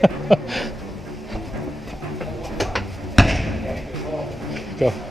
Go.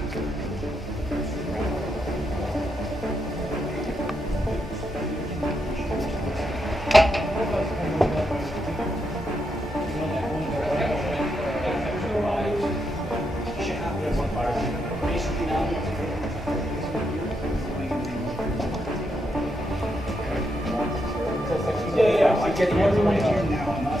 Yeah, yeah, I'm getting everyone here now, I'm not.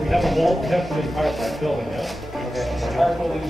We have a whole, we have to be part of that building? Entire building.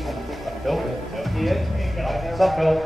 Building? Yeah. What's up, Bill?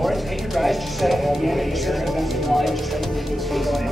Or take your guys, just set up, yeah, you set up in line, just have a little space on it.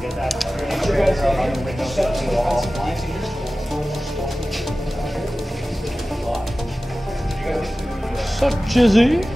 Get that. Get your guys in, just set up some defensive lines here. What's up, Jizzy?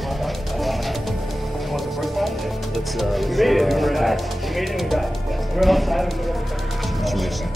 Outside, we go. what's your uh, uh, mission?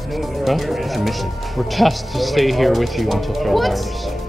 Huh? What's your mission? We're tasked to stay here with you until coronavirus.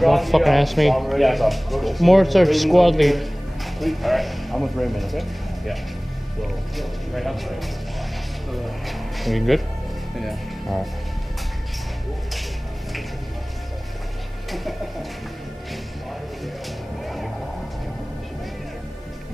Don't fucking ask me. Yeah, it's off. Moritz our squad lead. Alright, I'm with Raymond, okay? Yeah. So, right now, right. Are you good? Yeah. Alright.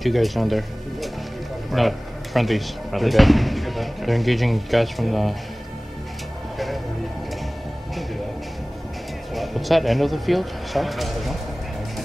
Two guys down there. No, friendlies. They're dead. They're engaging guys from the. What's that end of the field? South? No?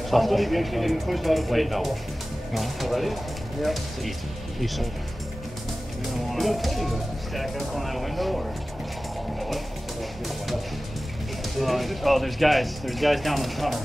South. Wait, no. No. Ready? East. East side. Stack up on that window or? Oh, there's guys. There's guys down the tunnel.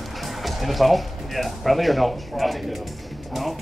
In the tunnel? Yeah. Friendly or no? No?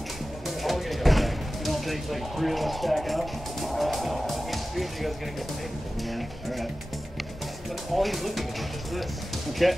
You don't think like three of us stack up? Yeah, alright. All he's looking at is this. Okay.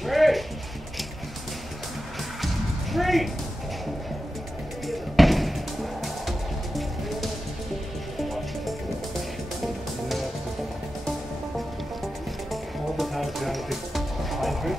All the time it's got a big pine tree.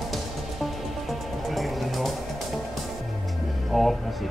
I think it was in north. Oh, I see.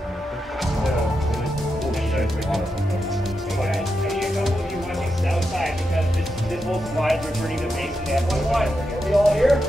Are we all here?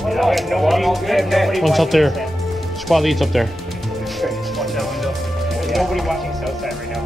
Yeah, we have nobody, we have nobody One's up there. Southside. Squad lead's up there. Watch that window. There's nobody watching Southside right now.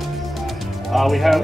Uh, we have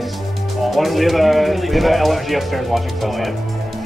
one, we have a, we have a LFG upstairs watching Southside.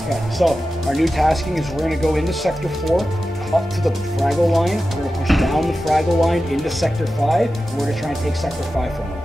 Okay, so our new tasking is we're gonna go into sector four, up to the FRAGO line. We're gonna push down the FRAGO line into sector five. and We're gonna try and take sector five from them.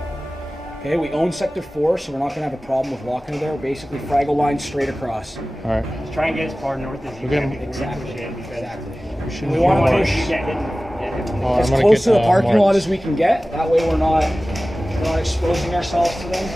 Okay, we own sector four, so we're not gonna have a problem with walking there. Basically, FRAGO line straight across. Alright. Just try and get as far north as you We're can gonna- before you push in because We should We wanna you push- get hit, get hit from the Oh, as I'm gonna close get, to the uh, parking lot Moritz. as we can get. That way, we're not we're not exposing ourselves to them.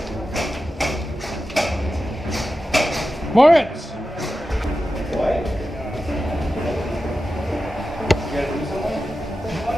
Moritz! What?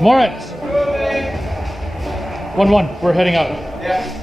Moritz! One one. We're heading out. All one ones, let's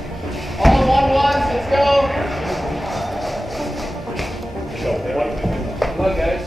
go. Come on, guys.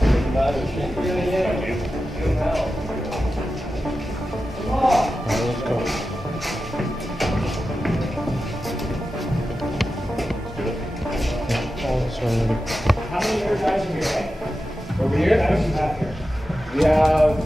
Let's go. How many of your guys are here? Over here? We have.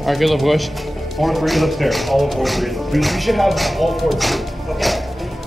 Alright, good boys. Four three is upstairs, all four three is We, upstairs. we should have all four too.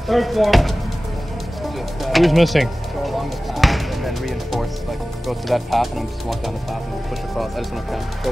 Third floor. Who's missing? Go along the path and then reinforce, like go to that path and then just walk down the path and push across. I just want to kind of go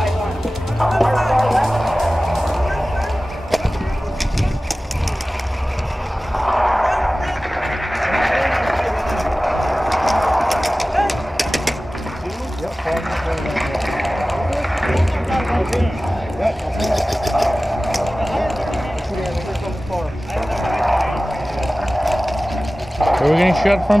Where are we getting shot from?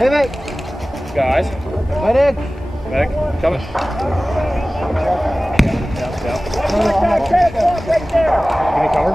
Medic! Guys, Medic! medic, coming. Give me cover.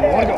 You wanna go?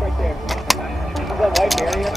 right there. See that white area?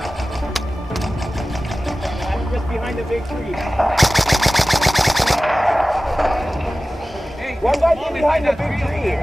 That's just behind the big tree. One guy's in behind the big tree.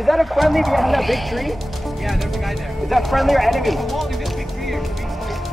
Is that a friendly behind that big tree? Yeah, there's a guy there. Is that friendly or enemy? The wall in this big tree here should be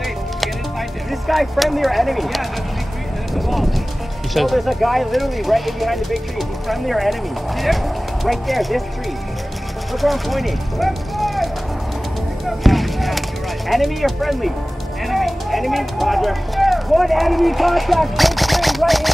safe. Get inside Is there. this guy friendly or enemy? Yeah, that's a big tree. There's a wall. He So says, oh, there's a guy literally right in behind the big tree. Is he friendly or enemy? Here? Right there, this tree. Look where I'm pointing. Enemy or friendly? Enemy. Enemy? Roger. One enemy contact, big tree right in behind you.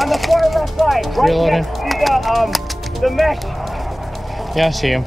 On the far left side, right Reloading. next to the, um, the mesh. yeah, I see him.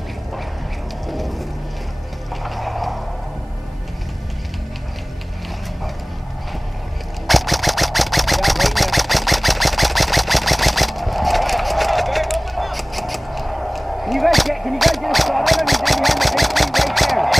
Can you guys get, can you guys get a shot on him? He's in behind the big tree right there.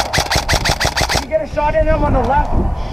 Can you get a shot in him on the left?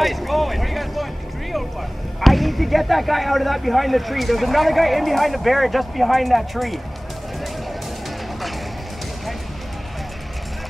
Guys going? Where are you guys going? The tree or what? I need to get that guy out of that behind the tree. There's another guy in behind the barrier just behind that tree.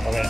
Okay.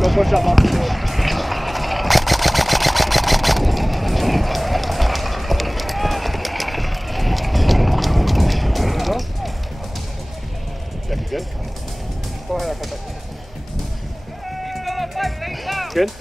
Go push up off the board. Good? Go,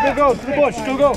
go, go! To the bush, go, go!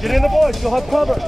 Get in the bush, you'll have cover!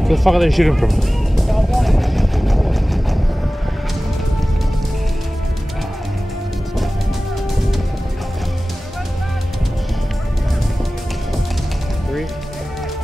Where the fuck are they shooting from?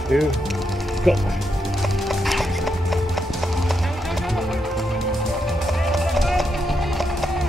Two, go.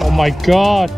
Oh my god.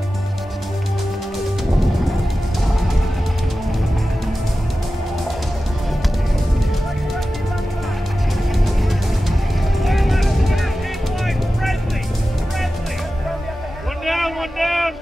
One down, one down.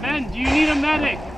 Men, do you need a medic?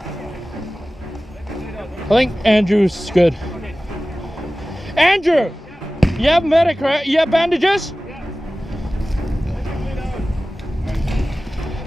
I think Andrew's good. Andrew! You have medic, right? You have bandages?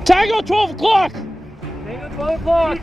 Tango 12 o'clock! Tango 12 o'clock.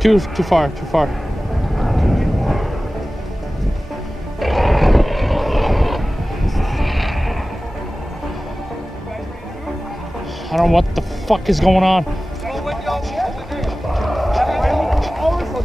Too, too far, too far. I don't know what the fuck is going on.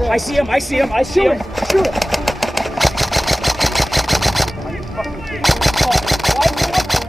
I see him, I see him, I see him. Shoot him.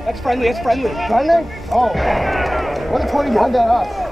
That's friendly, that's friendly. Friendly? Oh. What the 20 behind that us?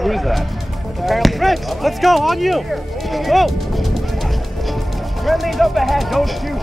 Who is that? Rich, let's go, on you. Go. Friendly's up ahead, don't shoot.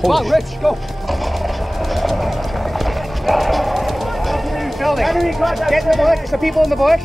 Come on, Rich, go. Contact. Get in the bush. The people in the bush.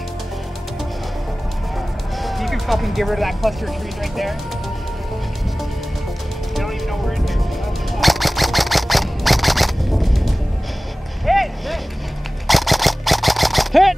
You can fucking get rid of that cluster of trees right there. You don't even know we're in here. Hit! Hit!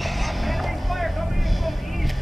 Enemy fire coming in from east.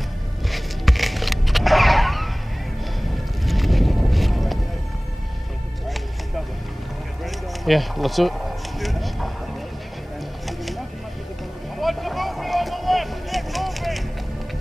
Yeah, let's do it.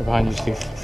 Behind you, Steve.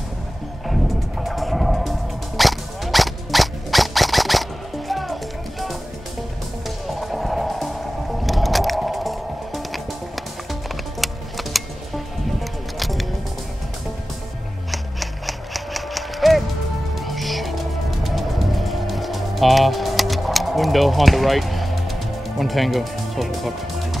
Tango. So fuck.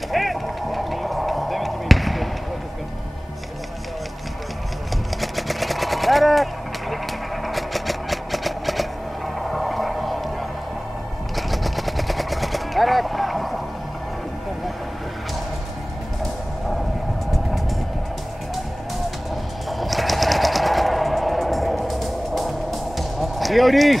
DOD.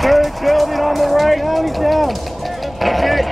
Third building on the right. Now he's down. Okay.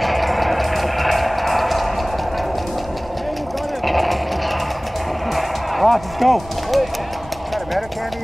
Ross, let's go. Got a better candy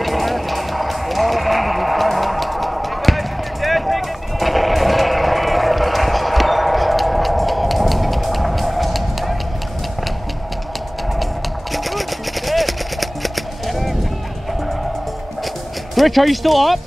Rich, are you still up?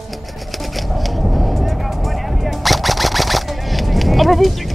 I'm removing.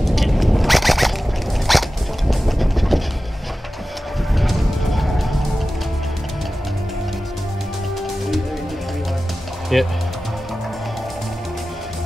Yeah.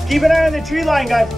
Keep an eye on the tree line, guys.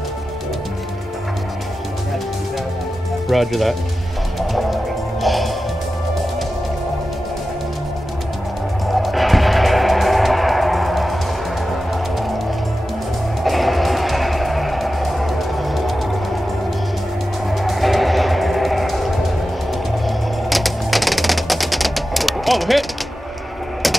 Roger that.